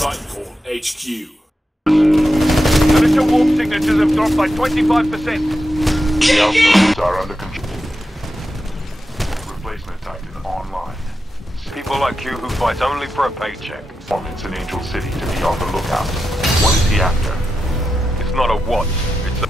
HQ. Militia warp signatures have dropped by 25%. The outposts are under control. Replacement Titan online. People like you who fight only for a paycheck. Performance in Angel City to be on the lookout. What is he after? It's not a what, it's a...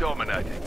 Dominating.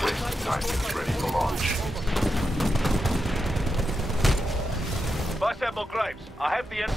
Replacement Titans Admiral Graves, I have the... en-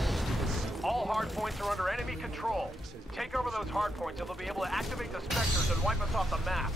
All hardpoints are under enemy control. Take over those hardpoints and they'll be able to activate the Spectres and wipe us off the map.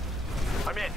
I'm in.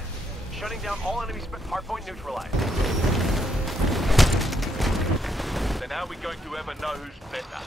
Shutting down all enemy hardpoint neutralized. Then how are we going to ever know who's better?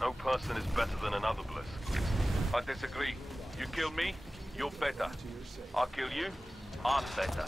No person is better than another, Blisk. I disagree. You kill me, you're better. I kill you, I'm better.